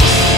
you